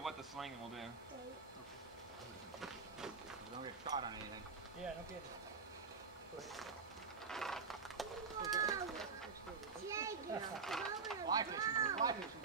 what the slinging will do. Don't get shot on anything. Yeah, no kidding. Fly fishing, fly fishing.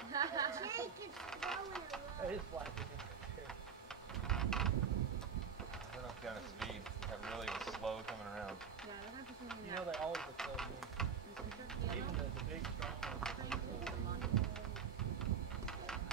Jake is throwing a. That is fly fishing. I don't know if down his speed. That really was slow coming around. Yeah, that's You know they always look